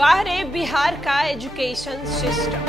वाह रे बिहार का एजुकेशन सिस्टम।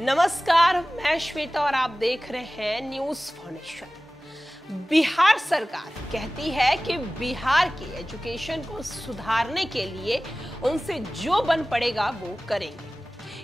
नमस्कार, मैं श्वेता और आप देख रहे हैं न्यूज़ फाउंडेशन बिहार सरकार कहती है कि बिहार के एजुकेशन को सुधारने के लिए उनसे जो बन पड़ेगा वो करेंगे।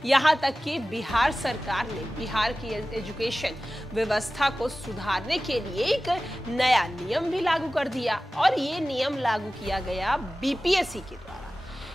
यहाँ तक कि बिहार सरकार ने बिहार की एजुकेशन व्यवस्था को सुधारने के लिए एक नया नियम भी लागू कर दिया और ये नियम लागू किया गया बीपीएससी के द्वारा।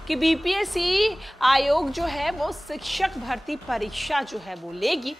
कि बीपीएससी आयोग जो है वो शिक्षक भर्ती परीक्षा जो है वो लेगी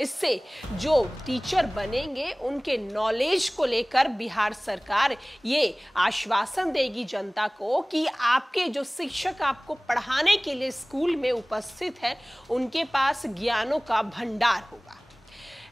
इससे जो टीचर बनेंगे, उनके नॉलेज को लेकर बिहार सरकार ये आश्वासन देगी जनता को कि आपके जो शिक्षक आपको पढ़ाने के लिए स्कूल में उपस्थित हैं, उनके पास ज्ञानों का भंडार होगा।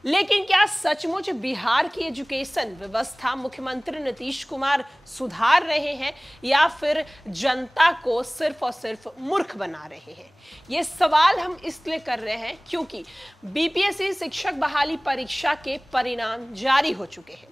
लेकिन क्या सचमुच बिहार की एजुकेशन व्यवस्था मुख्यमंत्री नीतीश कुमार सुधार रहे हैं या फिर जनता को सिर्फ़ और सिर्फ़ मूर्ख बना रहे हैं? ये सवाल हम इसलिए कर रहे हैं क्योंकि बीपीएससी शिक्षक बहाली परीक्षा के परिणाम जारी हो चुके हैं।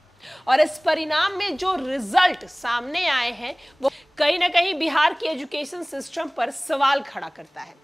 और इस परिणाम में जो रिज़ल्ट सामने आए हैं, वो कहीं ना कहीं बिहार की एजुकेशन सिस्टम पर सवाल खड़ा करता है।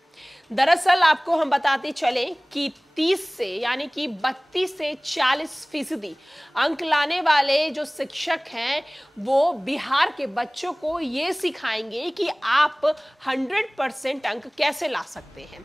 दरअसल आपको हम बताते चले कि 30 से, यानी कि 32 से 40 फ़ीसदी अंक लाने वाले जो शिक्षक हैं, वो बिहार के बच्चों को ये सिखाएँगे कि आप 100 परसेंट अंक कैसे ला सकते हैं।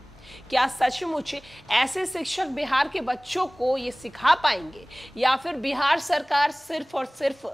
क्या सचमुच ऐसे शिक्षक बिहार के बच्चों को ये सिखा पाएँगे? या फिर बिहार सरकार सिर्फ़ और सिर्फ़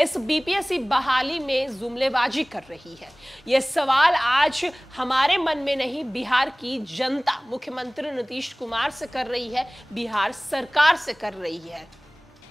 इस बीपीएससी बहाली में जुमलेबाजी कर रही है? ये सवाल आज हमारे मन में नहीं, बिहार की जनता, मुख्यमंत्री नीतीश कुमार से कर रही है, बिहार सरकार से कर रही है।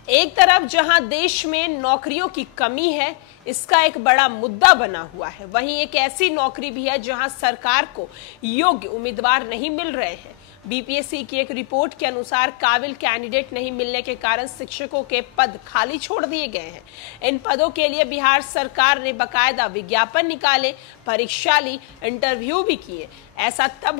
एक तरफ़ जहाँ देश में नौकरियों की कमी है, इसका एक बड़ा मुद्दा बना हुआ है। वहीं एक ऐसी नौकरी भी है जहाँ सरकार को योग्य उम्मीदवार नहीं मिल रहे हैं। बीपीएससी की एक रिपोर्ट के अनुसार काबिल कैंडिडेट नहीं मिलने के कारण शिक्षकों के पद खाली छोड़ दिए गए हैं। इन पदों के लिए बिहार सरकार ने बकायदा विज्ञापन निकाले, परीक्षा ली, इंटरव्यू भी किए। ऐसा तब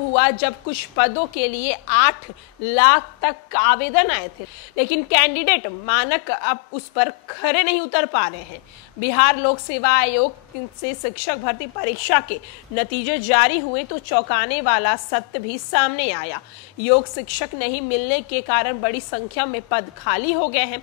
हुआ जब कुछ पदों के लिए आठ लाख तक आवेदन आए थे। लेकिन कैंडिडेट मानक अब उस पर खरे नहीं उतर पा रहे हैं। बिहार लोक सेवा आयोग से शिक्षक भर्ती परीक्षा के नतीजे जारी हुए तो चौंकाने वाला सत्य भी सामने आया। योग शिक्षक नहीं मिलने के कारण बड़ी संख्या में पद खाली हो गए हैं।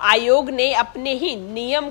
आयोग ने अपने ही नियम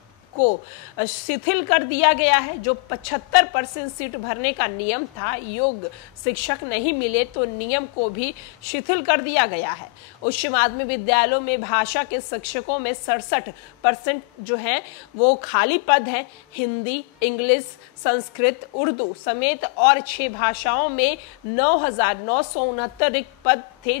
को शिथिल कर दिया गया है, जो 75 परसेंट सीट भरने का नियम था, योग शिक्षक नहीं मिले तो नियम को भी शिथिल कर दिया गया है। उच्च माध्यमिक विद्यालयों में भाषा के शिक्षकों में सड़सठ परसेंट जो है, वो खाली पद है, हिंदी, इंग्लिश, संस्कृत, उर्दू समेत और छह भाषाओं में नौ हज़ार नौ सौ उनहत्तर रिक्त पद थे,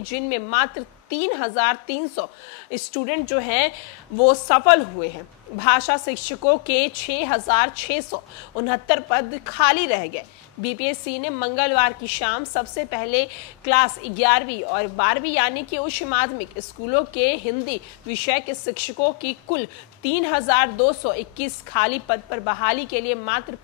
जिनमें मात्र तीन हज़ार तीन सौ स्टूडेंट जो हैं, वो सफल हुए हैं। भाषा शिक्षकों के छह हज़ार छह सौ उनहत्तर पद खाली रह गए। बीपीएससी ने मंगलवार की शाम सबसे पहले क्लास ग्यारहवीं और बारहवीं यानी कि उच्च माध्यमिक स्कूलों के हिंदी विषय के शिक्षकों की कुल 3,221 खाली पद पर बहाली के लिए मात्र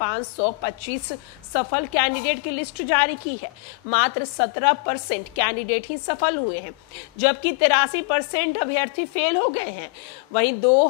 525 सफल कैंडिडेट की लिस्ट जारी की है। मात्र 17 परसेंट कैंडिडेट ही सफल हुए हैं जबकि तिरासी परसेंट अभ्यर्थी फेल हो गए हैं। वहीं दो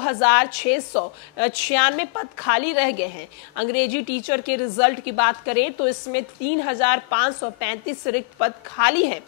छियानवे पद खाली रह गए हैं। अंग्रेज़ी टीचर के रिज़ल्ट की बात करें तो इसमें 3,535 रिक्त पद खाली है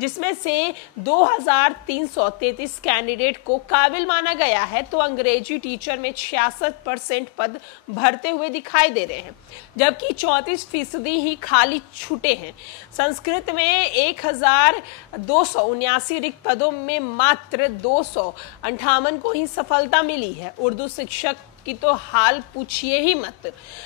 जिसमें से 2,333 कैंडिडेट को काबिल माना गया है। तो अंग्रेज़ी टीचर में छियासठ परसेंट पद भरते हुए दिखाई दे रहे हैं जबकि चौंतीस फ़ीसदी ही खाली छूटे हैं। संस्कृत में एक हज़ार दो सौ उन्यासी रिक्त पदों में मात्र दो सौ अंठावन को ही सफलता मिली है। उर्दू शिक्षक की तो हाल पूछिए ही मत।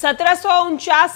सत्रह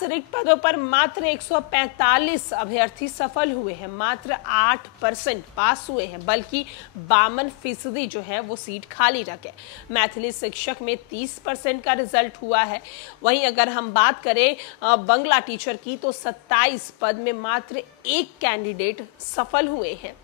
रिक्त पदों पर मात्र 145 अभ्यर्थी सफल हुए हैं, मात्र 8 परसेंट पास हुए हैं, बल्कि बावन फ़ीसदी जो है वो सीट खाली रखे मैथिली शिक्षक में 30 परसेंट का रिज़ल्ट हुआ है। वहीं अगर हम बात करें बंगला टीचर की तो 27 पद में मात्र एक कैंडिडेट सफल हुए हैं।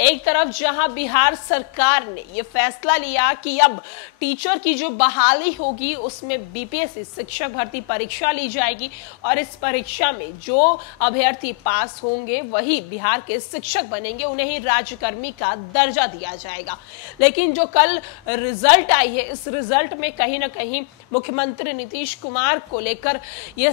एक तरफ़ जहाँ बिहार सरकार ने यह फैसला लिया कि अब टीचर की जो बहाली होगी, उसमें बीपीएससी शिक्षक भर्ती परीक्षा ली जाएगी और इस परीक्षा में जो अभ्यर्थी पास होंगे, वही बिहार के शिक्षक बनेंगे। उन्हें ही राज्यकर्मी का दर्जा दिया जाएगा। लेकिन जो कल रिज़ल्ट आई है, इस रिज़ल्ट में कहीं ना कहीं मुख्यमंत्री नीतीश कुमार को लेकर यह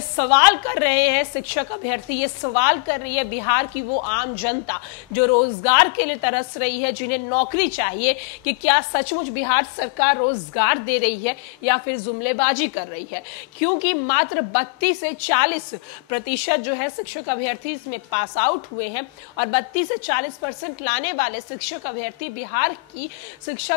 सवाल कर रहे हैं, शिक्षक अभ्यर्थी ये सवाल कर रही है बिहार की वो आम जनता, जो रोज़गार के लिए तरस रही है, जिन्हें नौकरी चाहिए कि क्या सचमुच बिहार सरकार रोज़गार दे रही है या फिर जुमलेबाजी कर रही है। क्योंकि मात्र बत्तीस से चालीस प्रतिशत जो है शिक्षक अभ्यर्थी इसमें पास आउट हुए हैं और बत्तीस से चालीस परसेंट लाने वाले शिक्षक अभ्यर्थी बिहार की शिक्षा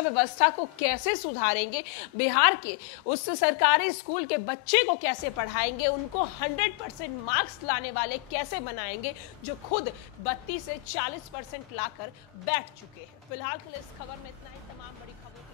व्यवस्था को कैसे सुधारेंगे? बिहार के उस सरकारी स्कूल के बच्चे को कैसे पढ़ाएँगे? उनको 100 परसेंट मार्क्स लाने वाले कैसे बनाएँगे? जो खुद 32 से 40 परसेंट लाकर बैठ चुके हैं। फ़िलहाल के लिए इस खबर में इतना ही। तमाम बड़ी खबर